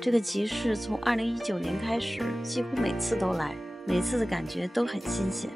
这个集市从二零一九年开始，几乎每次都来，每次的感觉都很新鲜，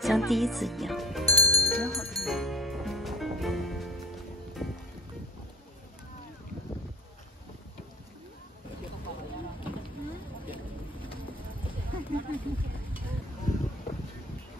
像第一次一样。真好看。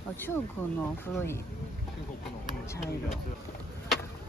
哦，中国の古い茶色。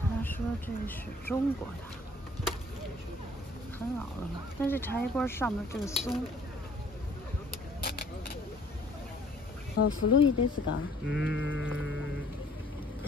他说这是中国的，很老了吧？但是茶叶罐上面这个松。呃，古いですか？うーん大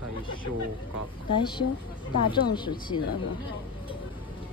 大正か大修，大正时期的是吧？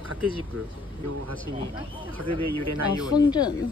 掛け軸両端に風で揺れな哦いよ，うに风筝，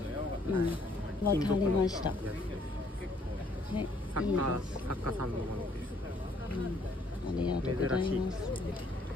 嗯，わかりました。はい、作家いいです。作家さんのものです嗯，ありがとうございます。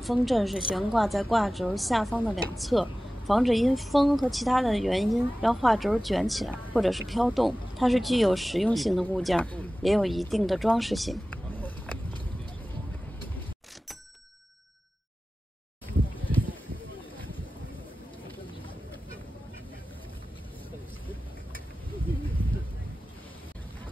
风筝是悬挂在挂轴下方的两侧，防止因风和其他的原因让画轴卷起来或者是飘动。它是具有实用性的物件，也有一定的装饰性。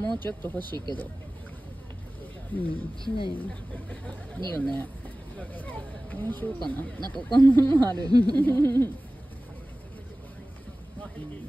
もうちょっと欲しいけど嗯，现在有いいよねどうしようかななんかこんなのもあるうん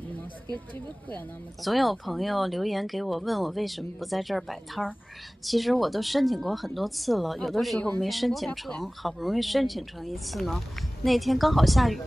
今スケッチブックやな昔总有朋友留言给我，问我为什么不在这儿摆摊儿。其实我都申请过很多次了，有的时候没申请成，好不容易申请成一次呢，那天刚好下雨，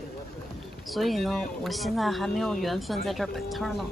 所以呢，我现在还没有缘分在这儿摆摊儿呢。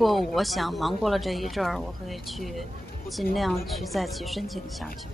不过我想忙过了这一阵儿，我会去尽量去再去申请一下去。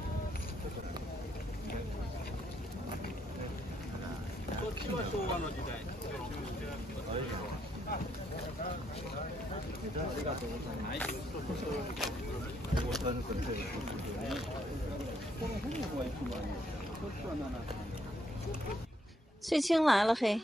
翠青来了嘿，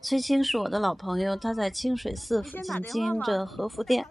翠青是我的老朋友，她在清水寺附近经营着和服店，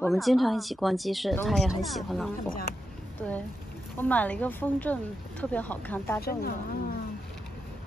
我们经常一起逛集市，她也很喜欢老货。对，我买了一个风筝，特别好看，大正的。嗯，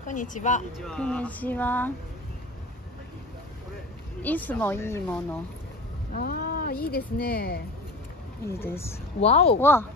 こんにちは。こんにちは。いつもいいもの。ああ、いいですね。いいです。わお。わ、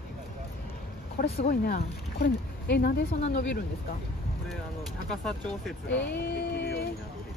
これすごいな。これ、え、なんでそんな伸びるんですか。 これあの高さ調節ができるようになってて、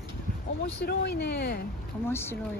面白いね。面白い。こ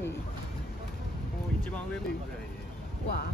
う一番上もぐらいわ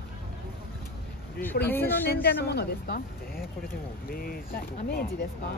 ででこれいつの年代のものですか？えーこれでも明治とかあ、明治ですか？はい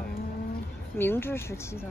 明治时期的。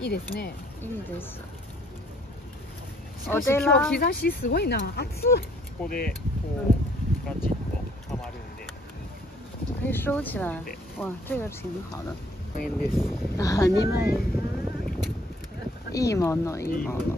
いいですね。いいです。しかし今日日差しすごいな。暑い。ここでこうガチッとはまるんで可以收起来。哇，这个挺好的。啊，你们いいものいいもの。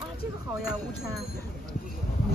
啊，这个好呀，午餐。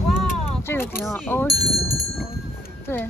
哇，这个挺好，欧式的，欧对，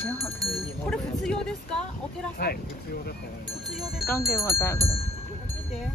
挺好看的。これ普通用ですか？お寺さん。はい必要だと思います普通用です。刚给我带过来。見て。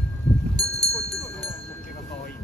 こっちが可愛いこ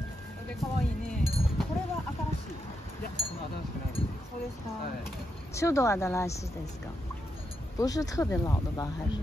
れ可愛いね。これは新しい。いや新しくないですそうですか。はい秋多的拉西ですか？不是特别老的吧？还是？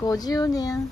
五十年、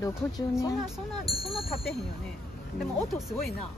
六十そん年な。そんなそんなてへんよね。でも音すごいな。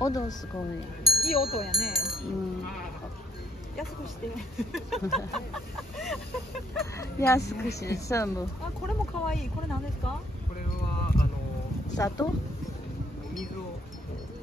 嗯，音すごい。いい音やね。嗯，安くして。安くして全部。あ、これも可愛い。これ何ですか？これはあの砂糖？水を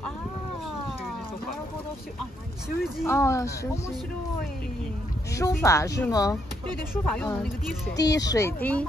ああ、習字とかなるほど。しあ、習字。哦，是面白い。书法是吗？对对，书法用的那个滴水。滴水滴，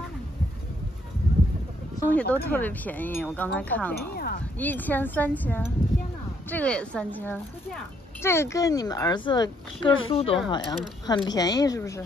东西都特别便宜，我刚才看了好便，宜啊！一千、三千，天哪，这个也三千。是这样。这个跟你们儿子歌书多好呀，很便宜是不是？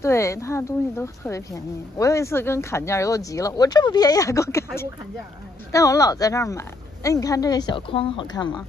对，他的东西都特别便宜。我有一次跟砍价给我急了，我这么便宜还给我砍价还给我，砍价，哎，但我老在这儿买。 哎，你看这个小筐好看吗？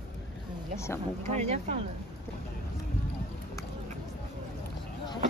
小木筐看人，家放了。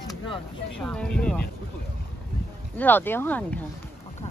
挺热的，上面热。你老电话你看，好看。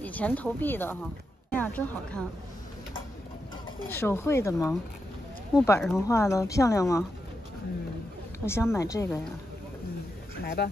以前投币的哈。哎呀，真好看。手绘的吗？木板上画的，漂亮吗？嗯，我想买这个呀，嗯，买吧，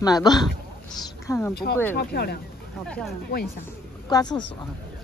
买吧，看看不超贵。超漂亮，好漂亮，问一下，挂厕所，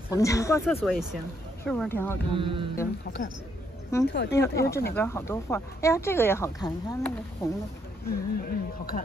我们家挂厕所也行。是不是挺好看的？嗯，好看。嗯，特因为因为这里边好多画。哎呀，这个也好看，你看那个红的，嗯嗯嗯，好看，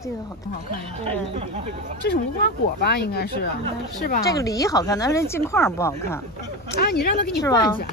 这个好看。好看呀。对，这是无花果吧？应该是，是吧？这个梨好看，但是这镜框不好看。啊，你让他给你换一下，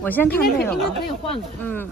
我先看应该可以，应该这个吧。可以换的。嗯，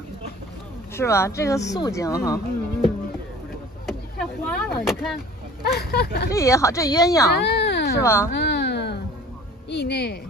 是吧？这个素净哈，嗯嗯，太花了，你看。这也好，这鸳鸯嗯 是吧？嗯，いいね。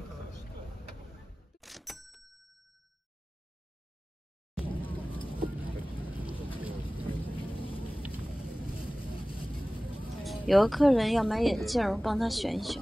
有个客人要买眼镜儿，我帮他选一选。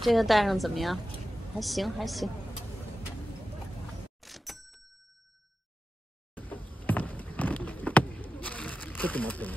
这个戴上怎么样？还行，还行。 ちょっと待ってね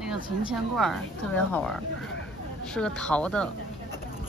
那个存钱罐儿特别好玩儿，是个陶的，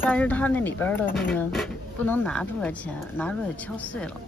但是它那里边儿的那个不能拿出来钱，拿出来敲碎了。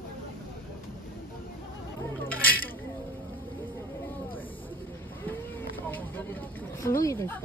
古いですか？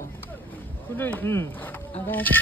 これうん新しい。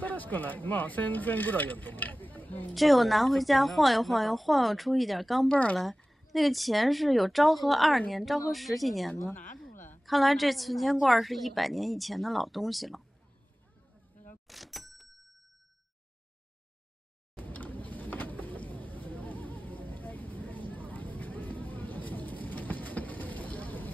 新しくないまあ戦前ぐらいやと思う这个我拿回家晃悠晃悠，晃悠出一点钢镚儿来。那个钱是有昭和二年、昭和十几年的，看来这存钱罐儿是一百年以前的老东西了。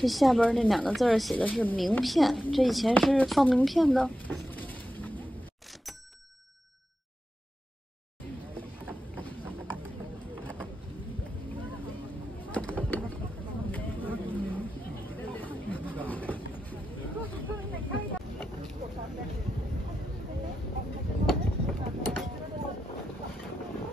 这下边那两个字儿写的是名片，这以前是放名片的。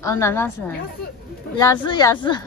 あ、7千円。安い安い。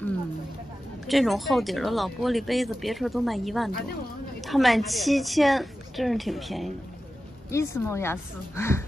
嗯，这种厚底儿的老玻璃杯子，别处都卖一万多，他卖七千，真是挺便宜的。いつも安い。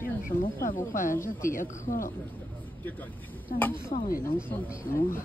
这个什么坏不坏？这底下磕了，但是放也能放平。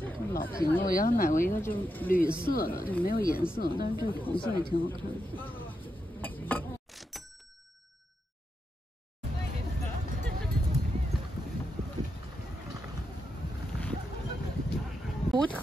这老瓶子，我原来买过一个就是铝色的，就没有颜色，但是这个红色也挺好看的。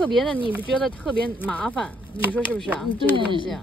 特别的，你不觉得特别麻烦？你说是不是啊？嗯这个对东西，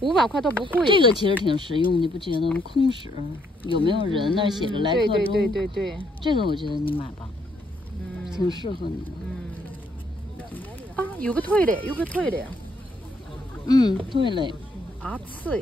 五百块倒不贵。这个其实挺实用，你不觉得吗？空室有没有人？那写着来客中。对对对对对，这个我觉得你买吧，嗯挺适合你的。嗯。啊，有个退的，有个退的，嗯，对嘞，啊，刺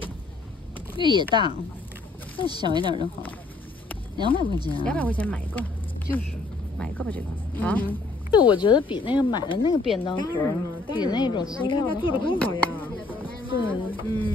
越野大，再小一点就好了。两百块钱、啊，两百块钱买一个，就是买一个吧，这个啊。嗯，这我觉得比那个买的那个便当盒比那种塑你看料的它做的多好呀！对，嗯，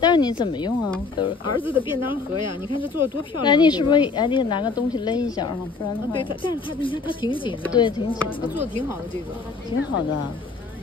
但是你怎么用啊？儿子的便当盒呀，你看这做的多漂亮。那你是不是这个还得拿个东西勒一下啊？不然的啊，话，对它，但是它你看它挺紧的。对，挺紧的，它做的挺好的这个，挺好的，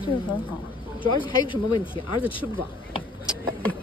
这个很好，主要是还有个什么问题，儿子吃不饱。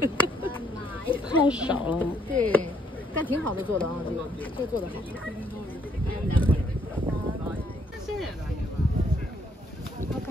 太少了。对，但挺好的做的啊，这个这个做的好。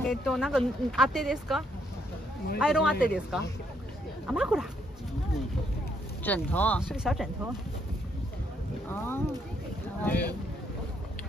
えっとなんか当てですか？アイロン当てですか？あ、枕枕头啊，是个小枕头。哦，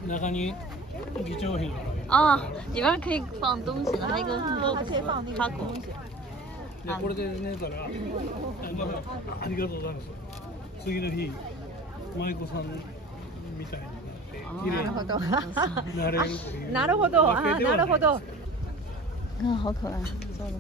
中に議長品啊，里边可以放东西的，还有一个还可以放那个卡口什么东西。でこれで寝たらありがとうございます次の日舞妓さんみたいに なって綺麗になるほど。なれるっていうなるほど。わあ、けではないなるほど。你看好可爱，做的。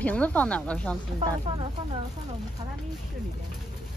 瓶子放哪儿了？上次你大放放到放到放到我们榻榻米室里边。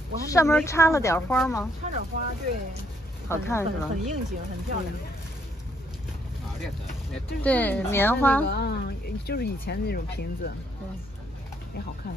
我还没上面没插了点花吗？插点花，对。好看是吧很很？应景，很漂亮。这是对以前的棉花那个嗯，就是以前的那种瓶子，对。也好看。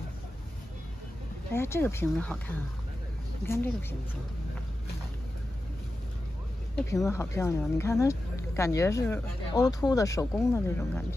哎呀，这个瓶子好看啊！ 你看这个瓶子，这瓶子好漂亮。你看它，感觉是凹凸的手工的那种感觉，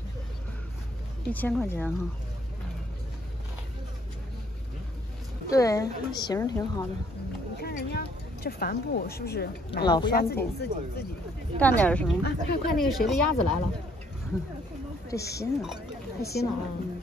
一千块钱哈。对，型儿挺好的。嗯，你看人家这帆布是不是买老帆布自己自己自己？干点什么？啊，快快，那个谁的鸭子来了，这新啊！太新了啊！嗯。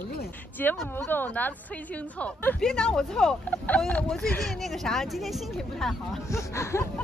咦，好热呀！节目不够，拿崔青凑。别拿我凑，我我最近那个啥，今天心情不太好。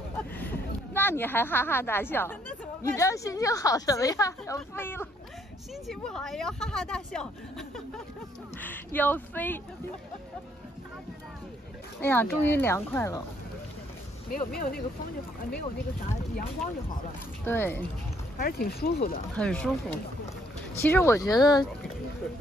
那你还哈哈大笑？那怎么办你这样心情好什么呀？要飞了，心情不好也要哈哈大笑。要飞！哎呀，终于凉快了。没有没有那个风就好，呃没有那个啥阳光就好了，对，还是挺舒服的。很舒服。其实我觉得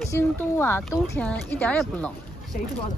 京都啊，冬天一点儿也不冷谁说的？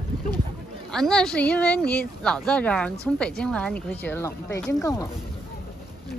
啊。那是因为你老在这儿，你从北京来你会觉得冷，北京更冷。嗯，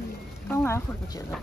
刚来会不觉得冷。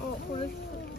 哦これ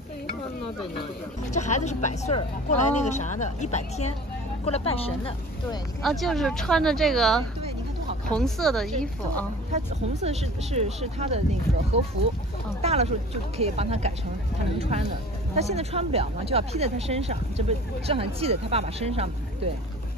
炊飯鍋なんや这孩子是百岁儿过来那个啥的，一百天过来拜神的。对，啊，就是穿着这个对，你看多好看。 红色的衣服啊。它红色是是是他的那个和服，嗯大了时候就可以帮他改成他能穿的。他现在穿不了嘛，就要披在他身上，这不正好系在他爸爸身上嘛。对，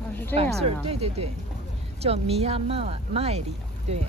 啊，是这样啊。对对对，叫米亚玛麦里。对，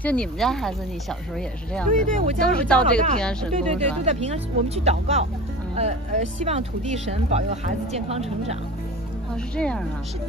就你们家孩子，你小时候也是这样的吗？对对，我家都是到这个平安神对对对，都在平安，我们去祷告，嗯呃呃，希望土地神保佑孩子健康成长。哦，是这样啊，是的，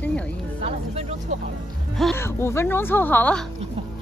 真有意思拿了五。分钟凑好了，五分钟凑好了。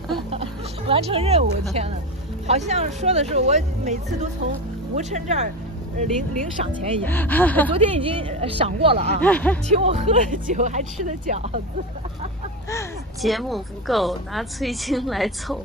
完成任务。天呐，好像说的是我每次都从吴琛这儿。呃领领赏钱一样，我 昨天已经呃赏过了啊，请我喝了酒，还吃的饺子。节目不够，拿崔青来凑，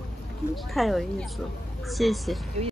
太有意思了，谢谢。